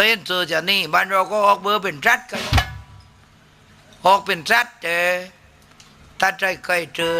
เส้นเจอจะนี่บ้านเราก็ออกเบอร์เป็นรัดกัน ออกเป็นรัดเออถ้าใจเคยเจอ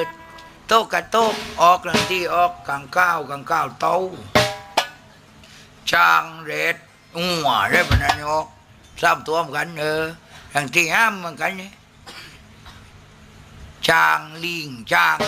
โต๊ะกับโต๊ะออกหลังที่ออกกลางก้าวกลางก้าวเต้าช้างเรดอัวอะไรแบบนั้นออกสามตัวเหมือนกันเออหลังที่ห้ามเหมือนกันนี่ช้างลิงช้าง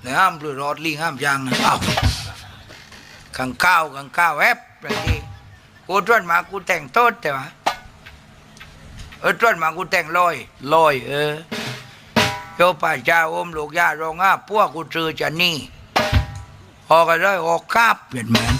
เนื้อห้ามหรือรอดลิงห้ามช้างอ้าวกลางก้าวกลางก้าวแอปอะไรที่ กูจวนมากูแต่งโต๊ดแต่ว่าเออจวนมากูแต่งลอยลอยเออโยป่าจ้าอมลูกยาโรงอาพวกกูเจอจะนี่ออกกันเลยออกคาบเปลี่ยนเหมือน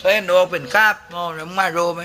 เส้นออกเป็นคาบมองแล้วมาโรไหม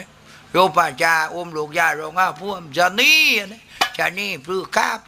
โยป่าจ้าอมลูกยาโรงอาพวกจะนี่นะจะนี่ปลื้อคาบ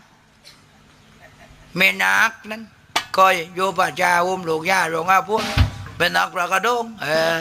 เมนักนั้นก็โยป่าจ้าอมลูกยาโรงอาพวกเป็นนักประกระดงเออ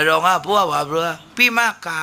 โรงอาพวกว่าเรือพี่มากกา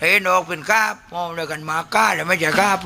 เห็นออกเป็นกาบมองเลยกันมาก้าแต่ไม่ใช่กาบ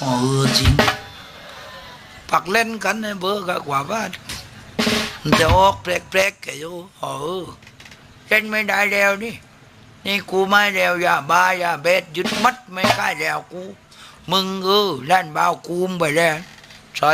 อ๋อเออจริงปักเล่นกันเนี่ยเบอร์กับกว่าบ้านมันจะออกแปลกๆแกอยู่อ๋อเออเล่นไม่ได้แล้วนี่นี่กูไม่แล้วอย่าบ้าอย่าเบ็ดยึดมัดไม่กล้าแล้วกู มึงเออเล่นเบากูมไปแล้วใช่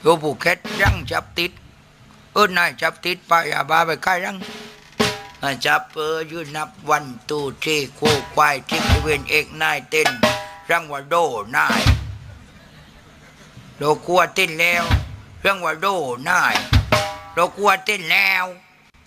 โยผูกแคทยังจับติด เออนายจับติดไปอย่าบ้าไปใกล้ยังจับเออยืนนับวันตูที่คู่ควายที่บริเวณเอกนายเต้นรื่องว่าโดนายโดกลัวเต้นแล้วเรื่องว่าโดนายโดกลัวเต้นแล้ว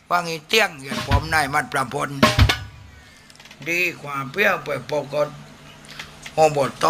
ว่างี้เตี้ยงอย่างผมนายมันประพลดีความเปรี้ยวไปปกติโอบต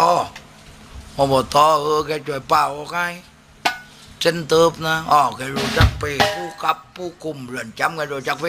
โอบตเออแกช่วยเป่าไงเส้นเติบนะอ๋อแกรู้จักเปผู้กับผู้คุมเรือนจำแกรู้จักเป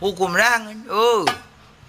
ผู้คุมร่างเออ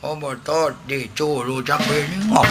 อบตดีจูรู้จักเพลงงอก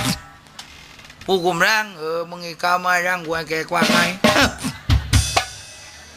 ผู้คุมร่างเออมึงอีก้าวมาร่างกว่าแกกว่าไง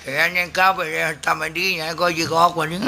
แต่อันยังก้าวไปแล้วทำไมดีไงก็ยิ่งออกกว่านี้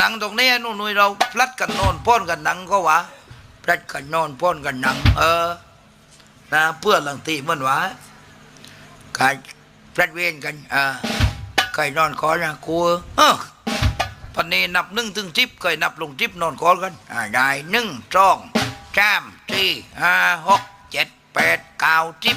นั่งตรงนี้นู่นนู่นเราพลัดกันนอนป้อนกันหนังก็วะพลัดกันนอนป้อนกันหนัง เออนะเพื่อหลังตีมันวะ กายพลัดเวียนกันเออไก่นอนคอนะกูเออปันนี้นับหนึ่งถึงสิบเคยนับลงสิบนอนกอกันอ่าได้หนึ่งสองสามสี่ห้าหกเจ็ดแปดเก้าสิบ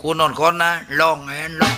กูนอนกอนนะลองไงลอง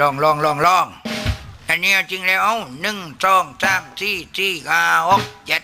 ลองลองลองลองอันนี้จริงแล้วหนึ่งสองสามสี่สี่ห้าหกเจ็ด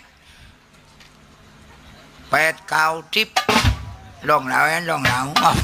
แปดเก้าสิบลองแล้วอันลองแล้วอ้าว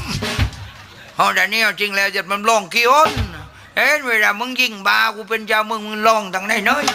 เอาแต่นี้จริงแล้วจะมันลองกี่อ้นเอ้เวลามึงยิงบากูเป็นเจ้ามึงมึงลองทางไหนน้อย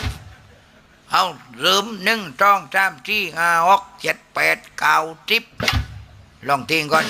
เอาเริ่มหนึ่งสองสามสี่ห้าหกเจ็ดแปดเก้าสิบลองทิ้งก่อน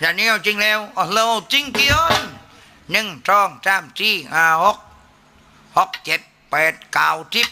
อย่างนี้จริงแล้วเอาเราจริงกี่อนหนึ่งสองสามสี่ห้าหกหกเจ็ดแปดเก้าสิบ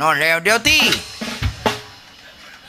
นอนแล้วเดี๋ยวตี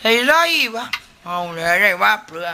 ไอ้ไรวะเอาเลยไรวะเปลือ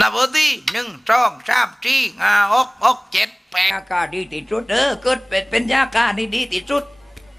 นับเอาที่หนึ่งสองสามสี่ห้าหกหกเจ็ดแปดยากาดีที่สุดเออเกิดเป็นเป็นยากานี่ดีที่สุด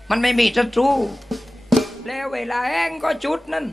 มันไม่มีศัตรู แล้วเวลาแห้งก็จุดนั่น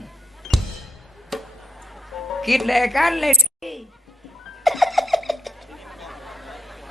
คิดแลกันเลย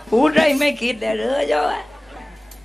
พูดได้ไม่คิดเลยเหรือเจ้า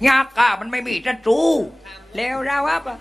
ยากามันไม่มีศัตรู แล้วเราวับอะ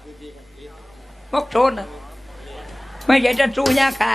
พวกโซนอะไม่ใช่ศัตรูยากา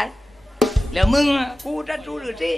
แล้วมึงกูศัตรูหรือสิ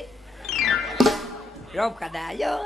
รอบกระดาษเยอะ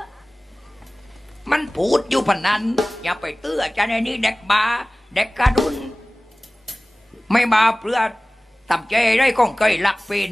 มันพูดอยู่พนันอย่าไปเตื้ออาจารย์ไอ้นี่เด็กบาเด็กการุน ไม่มาเพื่อตับใจได้กองเคยหลักเป็น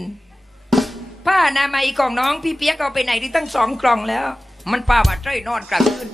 ผ้านามัยของน้องพี่เปียกเอาไปไหนที่ตั้งสองกล่องแล้ว มันป้าว่าใจนอนกลางคืน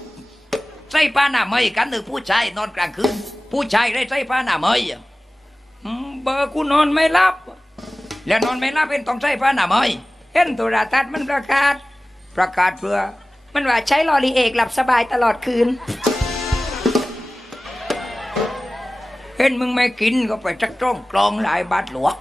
ใส่ผ้าหน้ามัยกันหรือผู้ชายนอนกลางคืน ผู้ชายได้ใส่ผ้าหน้ามัยอะอืมเบอร์กูนอนไม่รับ แล้วนอนไม่รับเป็นต้องใส่ผ้าหนามัยเห็นโทรทัศน์มันประกาศ ประกาศเพื่อ มันว่าใช้ลอรีเอกหลับสบายตลอดคืน เห็นมึงไม่กินก็ไปจักจ้องกลองหลายบาทหลวก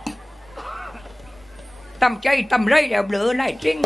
ตำใจตำไรเดี๋ยวเบลอไล่จริง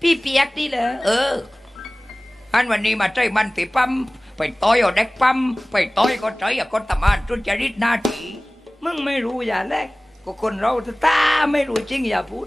พี่เปียกนี่เหรอเอออันวันนี้มาใจมันปีปั๊มไปต่อยเอาเด็กปั๊มไปต่อยก็ใจเอาคนตำมานทุจริตหน้าที่มึงไม่รู้อย่าแรก ก็คนเราตาไม่รู้จริงอย่าพูด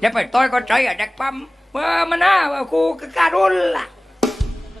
แล้วไปต่อยก็ใจเอาเด็กปั๊มว่ามันน่าว่ากูกการุนล่ะ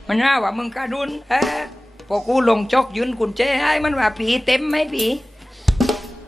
มันน่าว่ามึงกระดุนเออพอกูลงจอกยืนกุญแจให้มันว่าผีเต็มไหมผี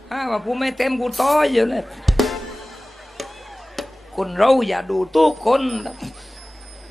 ถ้าว่ากูไม่เต็มกูต้อยอยู่เลยคนเราอย่าดูทุกคน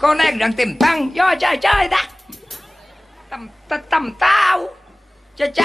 ก็แรกดังเต็มตั้งย่อใจใจนะต่ำตำตำเต้าจะใจ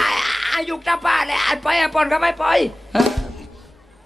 อายุตาป้าเลยไอ้ไปไอ้ปอนก็ไม่ไปเออ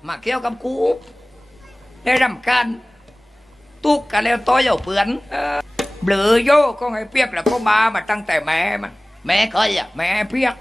มาเกี่ยวกับกูได้รำกันตุกกันแล้วต้อยเอาเปือนเบลอโยก็ไงเปียกแล้วก็มามาตั้งแต่แม่มันแม่เคยอะแม่เปียก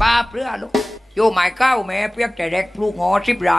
ป้าเปลือลูกโยหมายเก้าแม่เปียกแต่เด็กลูกงอสิบไร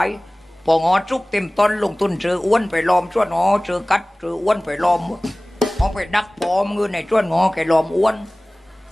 พองอจุกเต็มต้นลงทุนเจออ้วนไปล้อมช่วนงอเจอกัดเจออ้วนไปล้อมเอาไปดักปอมเงินในจ้วนงอแกลอมอ้วน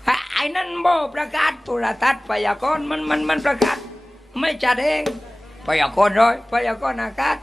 ฮะไอ้นั่นบ่ประกาศโทรทัศน์พยากรมันมันมันประกาศไม่จัดเอง พยากรร้อยพยากรอากาศ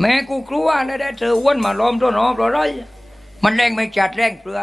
แม่กูกลัวเลยได้เจออ้วนมาล้อมต้นหอมร้อยมันแรงไม่จัดแรงเปลือ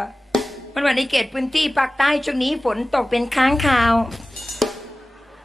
มันวันในเขตพื้นที่ภาคใต้ช่วงนี้ฝนตกเป็นค้างคาว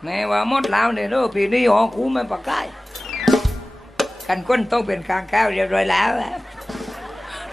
แม่ว่าหมดแล้วเนี่ยเด้อปีนี้หอกูไม่ประกาศกันก้นต้องเป็นข้างข้าวเรียบร้อยแล้วอะ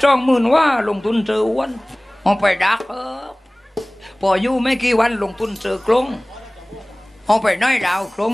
สองมื่นว่าลงทุนเจออ้วนเอาไปดักเออพออยู่ไม่กี่วันลงทุนเจอกลงเอาไปน้อยดาวกลง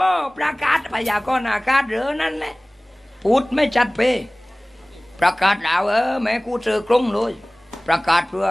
บ่ประกาศพยากรณ์อากาศเหรือนั่นแหละพูดไม่จัดเปประกาศดาวเออแม่กูเจอกลงเลย ประกาศเพื่อ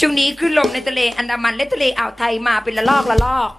ช่วงนี้ขึ้นลมในทะเลอันดามันและทะเลอ่าวไทยมาเป็นละลอกละลอก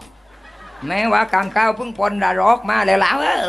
แม้ว่ากลางข้าวเพิ่งพลดารอกมาแล้วแล้วเออ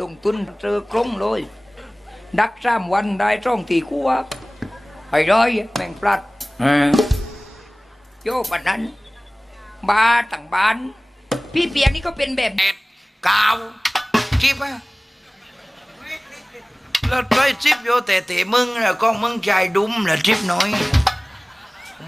ลงทุนเจอกลงเลย ดักสามวันได้ช่องตีคู่ไอ้ร้อยแม่งปลัดโยปะนั้น บาต่างบ้าน พี่เปียกนี่ก็เป็นแบบแปดเก้าสิบอะแล้วใช้สิบโยแต่แต่มึงแล้วก็มึงใจดุมแล้วสิบน้อย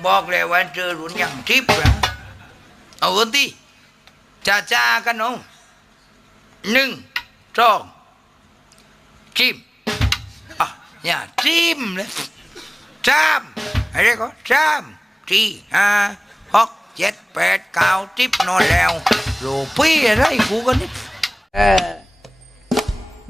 บอกเลยว่าเจอรุ่นอย่างสิบนะเอาอันที่จ้าจ้ากันน้องหนึ่งสองจิ้มอะอย่าจิ้มเลยสามอะไรก็สามสี่ห้าหก เจ็ดแปดเก้าสิบนอนแล้วโรปี้อะไรกูกันนี่เออ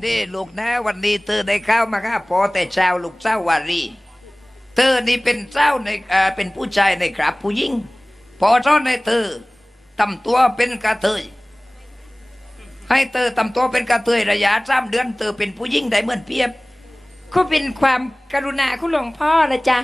นี่ลูกนะวันนี้เธอได้เข้ามาครับพอแต่เช้าลูกเจ้าวารี เธอนี่เป็นเจ้าในเอ่อเป็นผู้ชายในครับผู้หญิงพอซ้อนในเธอทำตัวเป็นกระเทยให้เธอทำตัวเป็นกระเทยระยะสามเดือนเธอเป็นผู้หญิงได้เหมือนเปียบก็เป็นความกรุณาคุณหลวงพ่อละจ้ะ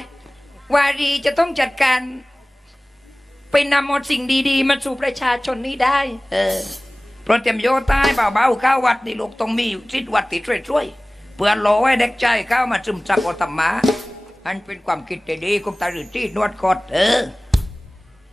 วารีจะต้องจัดการ ไปนำเอาสิ่งดีๆ มาสู่ประชาชนนี้ได้ เออพระเตรียมโยตายเบาๆเข้าวัดนี่ลูกต้องมีสิทธิ์วัดติดช่วยๆเพื่อรอไว้เด็กใจเข้ามาซึมซับอัตมมาอันเป็นความคิดที่ดีกุมตาหรือที่นวดกดเออ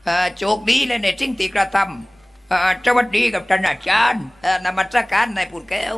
เออโชคดีเลยในสิ่งที่กระทำสวัสดีกับท่านอาจารย์นมัสการในปุ่นแก้ว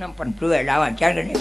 น้ำปันเปลือยแล้วอาจารย์เลยวนี่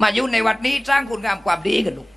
มาอยู่ในวัดนี้สร้างคุณงามความดีกันลูก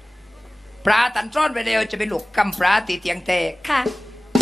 ปลาตันซ่อนไปเร็วจะเป็นลูกกำปลาตีเตียงแตกค่ะ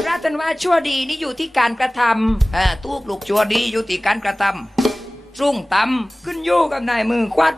พระท่านว่าชั่วดีนี่อยู่ที่การกระทำอ่าตูกลูกชัวดีอยู่ที่การกระทำรุ่งตำขึ้นอยู่กับนายมือควัด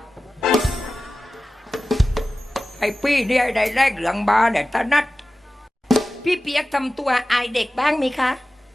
ไอ้ปี้เนี่ยได้แรกเหลืองบาเนี่ยตานัด พี่เปียกทำตัวอายเด็กบ้างไหมคะ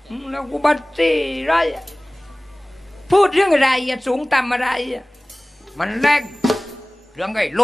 อืมแล้วกูบัดซี่ไรอะพูดเรื่องอะไรอะสูงต่ำอะไรอะมันแรกเรื่องไอ้โล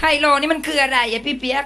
ไฮโลนี่มันคืออะไรอะพี่เปียก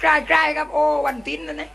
ใกล้ๆครับโอ้วันทินนะเนี่ย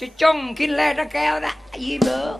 จะจ้องกินแรกตะแก้วนะอีเบอร์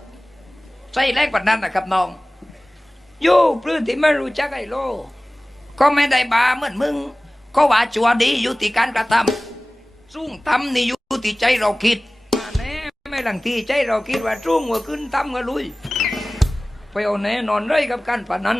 ใส่แรกกว่านั้นนะครับน้องยู่ปลื้มที่ไม่รู้จักไอ้โล ก็ไม่ได้บาเหมือนมึง ก็ว่าชัวดีอยู่ที่การกระทำสุ่งทำนี่อยู่ที่ใจเราคิดมาแน่ไม่หลังที่ใจเราคิดว่าสุ่งว่าขึ้นทำก็ลุยไปเอาแน่นอนเลยกับการพนัน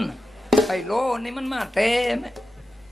ไอ้โลนี่มันมาเต็ม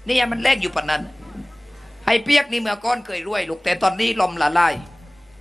นี่มันแลกอยู่พนันไอ้เปียกนี่เมื่อก่อนเคยรวยลูกแต่ตอนนี้ลมละลาย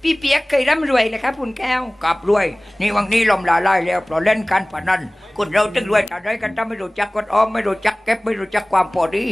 พี่เปียกเคยร่ำรวยเลยครับคุณแก้วกลับรวย นี่วังนี้ลมละลายแล้วเพราะเล่นการพนันคนเราจึงรวยแต่ได้กันถ้าไม่รู้จักกดออมไม่รู้จักเก็บไม่รู้จักความพอดี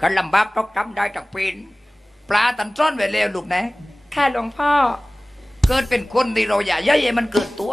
กันลำบากต้องทำได้จากเป็นปลาตันซ่อนไว้แล้วลูกนะค่ะหลวงพ่อ เกิดเป็นคนที่เราอย่าเย่ยมันเกิดตัว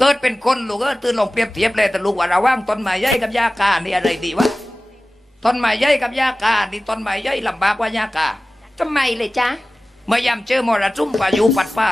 เกิดเป็นคนลูกเออตื่นลองเปรียบเทียบเลยแต่ลูกว่าระหว่างต้นไม้ใหญ่กับหญ้ากานี่อะไรดีวะ ต้นไม้ใหญ่กับหญ้ากานี่ต้นไม้ใหญ่ลำบากกว่าหญ้ากาทำไมเลยจ๊ะเมื่อยามเจอมรสุมพายุปัดป้า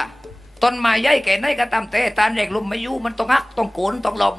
ต้นไม้ใหญ่แก่ไหนก็ตามแต่ตานแรกลมไม่อยู่มันต้องฮักต้องโกนต้องลม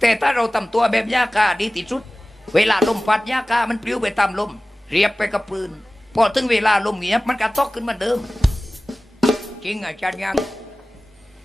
แต่ถ้าเราทำตัวแบบยากาดีที่สุด เวลาลมพัดยากามันปลิวไปตามลม เรียบไปกับปืนพอถึงเวลาลมเงียบมันกระตอกขึ้นมาเดิม จริงอาจารย์ยัง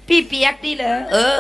พี่เปียกนี่เหรอเออ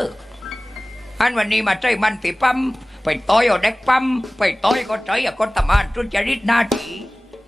อันวันนี้มาใจมันติปั๊ม ไปต่อยเอาเด็กปั๊มไปต่อยก็ใจอะคนทำงานทุจริตหน้าที่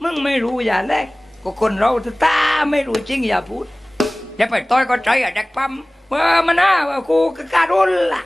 มึงไม่รู้อย่าแรกก็คนเราตาไม่รู้จริงอย่าพูดจะไปต่อยก็ใจอะเด็กปั๊มว่ามันน่าว่ากูกการุนล่ะ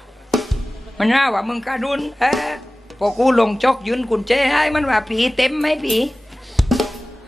มันน่าว่ามึงการุนเออพอกูลงจกยืนกุญแจให้มันว่าผีเต็มไหมผี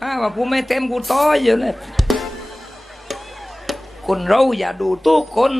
ถ้าว่ากูไม่เต็มกูต่อยอยู่เลยคนเราอย่าดูทุกคน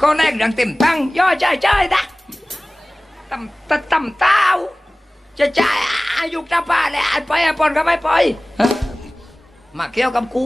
ก็แรกดังเต็มตั้งย่อใจใจนะ ต่ำตะต่ำเต้าจะใจายอายุจะป้าแหละไปอะปอนก็ไม่ปล่อยมาเกี่ยวกับกู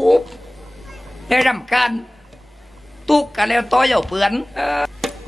ได้รำการตุกกันแล้วต่อยเอาเปือน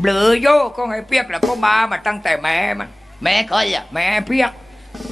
เบลอโยก็ให้เปียกแล้วก็มามาตั้งแต่แม่มัน แม่ก็อะแม่เปียก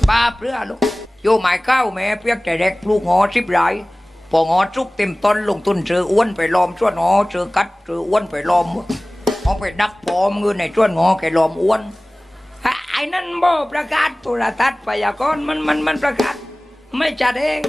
ป้าเปลือลูกโยหมายเก้าแม่เปียกแต่เด็กปลูกหอสิบไรพองอจุกเต็มต้นลงทุนเจออ้วนไปล้อมชวนหอเจอกัดเจออ้วนไปล้อมเอาไปดักปอมเงินในชวนหอแกล้อมอ้วน อ้นั่นบ่ประกาศโทรทัศน์พยากรณ์มันมันมันประกาศ ไม่จัดเอง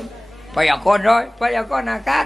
พยากรณ์ร้อยพยากรณ์อากาศ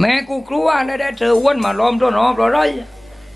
แม่กูกลัวแล้วได้เจออ้วนมาล้อมต้นหอมเราะอะไร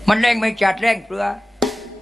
มันแรงไม่จัดแรงเปลือ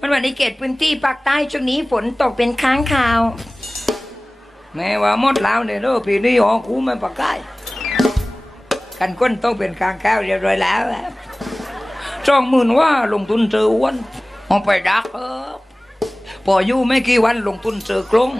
มันว่าในเขตพื้นที่ภาคใต้ช่วงนี้ฝนตกเป็นค้างคาว แม่ว่ามดแล้วเนี่ยเด้อปีนี้หอกูไม่ประกายกันก้นต้องเป็นกลางข้าวเรียบร้อยแล้วจ้องมื่นว่าลงทุนเจออ้วนเอาไปดักเออ พออยู่ไม่กี่วันลงทุนเจอกลง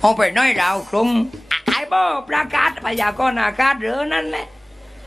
เอาไปน้อยดาวกลงไอ้บ่ประกาศพยากรณ์อากาศเรือนั่นแหละ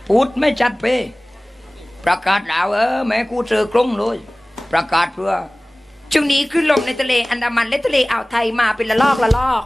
พูดไม่จัดไปประกาศดาวเออแม่กูเจอกลงเลยประกาศเพื่อช่วงนี้ขึ้นลมในทะเลอันดามันและทะเลอ่าวไทยมาเป็นละลอกละลอก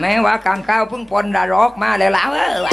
แม้ว่ากางข้าวเพิ่งพนดารอกมาแล้วแล้วเออ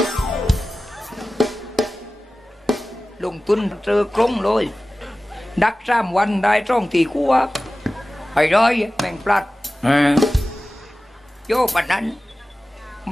ลงทุนเจอกลงเลยดักสามวันได้จ้องตีคู่ว ไอ้ร้อยแม่งปลัดโยปันนั้น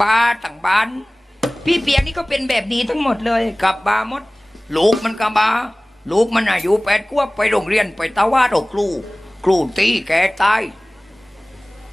บาต่างบ้าน พี่เปียกนี่ก็เป็นแบบนี้ทั้งหมดเลยกับบาหมด ลูกมันกับบา ลูกมันอายุแปดขวบไปโรงเรียนไปตะวาดอกครู ครูตีแกตาย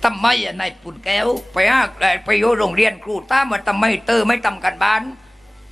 ทำไมอะนายปุ่นแก้ว ไปหาเอ่อไปโยโรงเรียนครูตามมาทำไมเตอไม่ทำกันบ้าน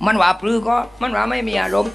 มันว่าพลือก็มันว่าไม่มีอารมณ์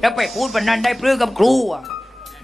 แล้วไปพูดวันนั้นได้พลือกับครูอะ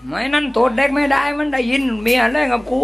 ไม่นั่นโทษเด็กไม่ได้มันได้ยินเมียเล่นกับครู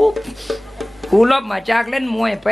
ครูลบมาจากเล่นมวยเป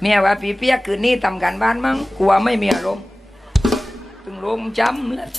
เมียว่าปีเปียกคืนนี้ทำกันบ้านมั้งกลัวไม่มีอารมณ์ถึงลงจำแล้ว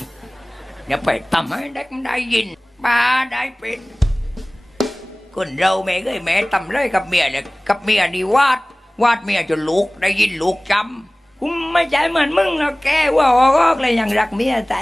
เดี๋ยวไปทำให้เด็กมันได้ยินป้าได้เป็นคนเราแม่เอ้ยแม่ทำไรกับเมียเนี่ยกับเมียนี่วาดวาดเมียจนลูกได้ยินลูกจำกูไม่ใช่เหมือนมึงหรอกแกว่าออกอกเลยย่างรักเมียแต่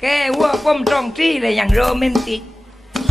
แกว่าป้มตรงที่เลยอย่างโรแมนติก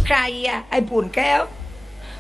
ใครอะไอ้ปุ่นแก้ว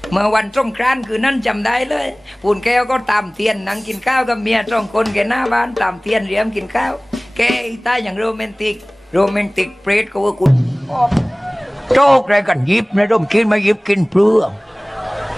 ำเมื่อวันสงกรานต์คือนั่นจำได้เลย ปูนแก้วก็ตามเทียนนั่งกินข้าวกับเมียสองคนแกหน้าบ้านตามเทียนเรียมกินข้าว แกอีตาอย่างโรแมนติก โรแมนติกเปรตก็ว่าคุณโจกอะไรกันยิบนะร่มกินมายิบกินเปลือก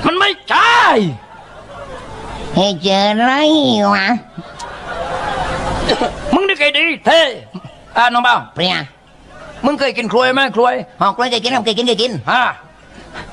มันไม่ใช่ให้เจออะไรวะมึงนี่ไงดีเท่อ่าน้องเบาเปรี้ย มึงเคยกินกล้วยไหมกล้วยหอกเลยจะกินเอาเคยกินเคยกินฮะ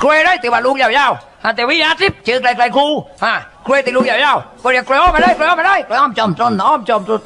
กล้วยได้แต่ว่าลูกยาวๆฮะแต่วิยาทิพย์ชื่อไกลๆครูฮะกล้วยแต่ลูกยาวๆก็เรียกกล้วยอ้อมมาได้กล้วยอ้อมมาได้กล้วยอ้อมจอมต้นอ้อมจอมสุด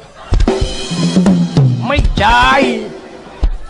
ไม่ใช่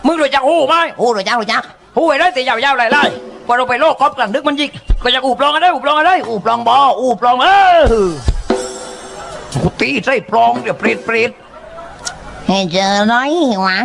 มึงรู้จักหูไหมโอ้รู้จักรู้จักหูไอ้ได้แต่ยาวๆหลายๆพอเราไปโลกครอบกลางดึกมันยิกก็จะอูบลองกันได้อูบลองกันได้อูบลองบออูบลองเออกูตีใส่ปลองเดี๋ยวเปรตเปรตให้เจออะไรวะ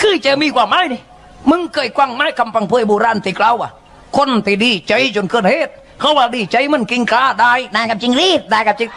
คือจะมีกว่าไม้นี่มึงเคยกว้างไม้คำพังเพยโบราณติกล่าวอะ คนที่ดีใจจนเกินเหตุเขาว่าดีใจมันกินกาได้ได้กับจิงรีดได้กับจิก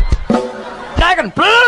ได้กันปลื้อ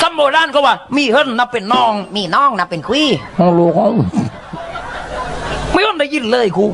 คำโบราณเขาว่า มีเฮิรนนับเป็นน้อง มีน้องนะเป็นคุยฮัลโหลไม่ต้องได้ยินเลยครู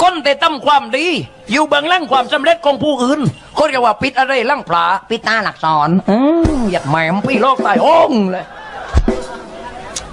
คนแต่ทำความดี อยู่เบื้องหล่างความสำเร็จของผู้อื่นคนก็ว่าปิดอะไรล่างผลาปิดตาหลักสอนอืมอยากแหมมพี่โลกตายโองเลย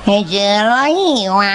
ให้เจออะไรวะ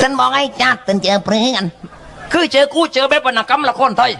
ฉันบอกให้จัดตึนเจอเพื่อนคือเจอกูเจอแบบวรรณกรรมละครไทย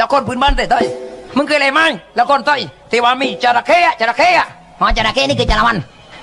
ละครพื้นบ้านไทยๆมึงเคยอะไรไหมละครไทยที่ว่ามีจระเข้อะจระเข้อะหอจระเข้นี่คือจระวัน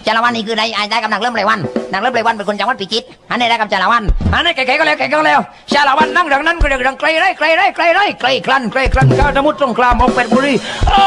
จารวันนี่คือได้ได้กำลังเริ่มไรวันนางเริ่มไรวันเป็นคนจังหวัดพิจิตรอันนี้ได้กับจารวันอันนี้แก่ๆก็แล้วแก่ๆก็แล้วชาละวันนั่งเรื่องนั้นก็เรื่องไกลไรไกลไรไกลไรไกลคลันไกลคลันข้าวสมุทรสงครามออกเป็ดบุรีโอ้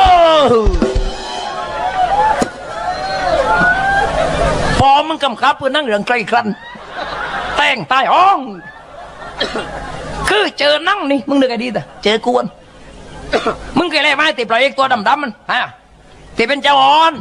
พอมึงกำกับเพื่อนั่งเรื่องไกลคลันแต่งตายห้องคือเจอนั่งนี่มึงนึกไงดีแต่เจอกวนมึงเคยเล่นไหมติดปลายเอกตัวดำๆมันฮะติดเป็นเจ้าอ่อน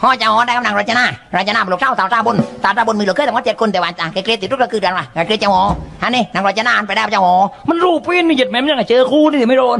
พ่อเจ้าหอได้กำลังรจนาราชนาบุรุษเจ้าสาวตาบนสาวตาบนมีเหลือเกินแต่ว่าเจ็ดคนแต่ว่าเกรดติดทุกก็คือกันว่าเกรดเจ้าหออันนี้นางรจนาอันไปได้เจ้าหอมันรูปปีนมีเหยียดแม่มยังไงเจอคู่นี่ไม่โดน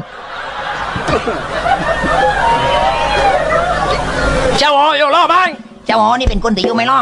เจ้าอ๋อโยล่อบ้างเจ้าหอนี่เป็นคนที่อยู่ไม่ล่อ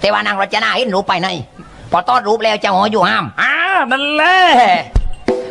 แต่ว่านางรจนาเห็นรูปไปในพอตอดรูปแล้วเจ้าหออยู่ห้ามอ่านั่นแหละ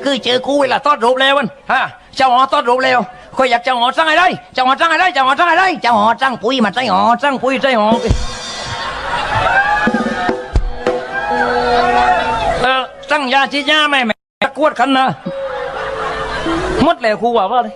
คือเจอคู่เวลาตอดรูปแล้วมันฮะเจ้าอ๋อตอดรูปแล้ว คอยอยากเจ้าอ๋อสร้างอะไรเจ้าอ๋อสร้างอะไรเจ้าอ๋อสร้างอะไรเจ้าหอจ้างปุ๋ยมาใส่หออ๋อสร้างปุ้ยใจอ๋อเออสร้างยาชีดยาไม่แม่กวดขันนะหมดแล้วครูว่าว่าเลย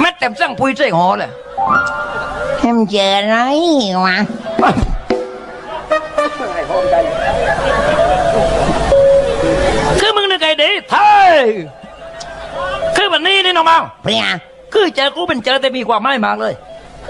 แม่แต่สร้างปุ้ยใจอ๋อเลยแฮมเจออะไรวะคือมึงนึกไงดีเท่คือวันนี้นี่น้องเมาเปรีย คือเจอกูเป็นเจอแต่มีความหมายมากเลย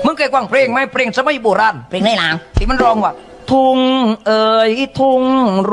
มึงเคยฟังเพลงไหมเพลงสมัยโบราณเพลงได้หลังที่มันร้องว่า ทุ่งเอ่ยทุ่ง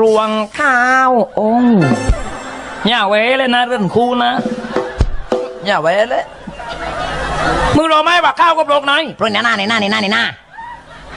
รวงข้าวองค์อย่าเวเลยนะเรื่องคูนะอย่าเวเลยมึงรู้ไหมว่าข้าวกับโลกไหนเพลงหน้าหน้าในหน้าในหน้าในหน้า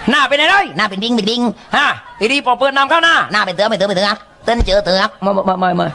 หน้าเป็นไงเลยหน้าเป็นดิ้งเป็นดิ้งฮะทีนี้พอเปิดน้ำเข้าหน้าหน้าเป็นเตือกเป็นเตือกเป็นเตือกเต้นเจอเตือกมามามามามา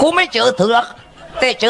กูไม่เจอเถือกแต่เจอ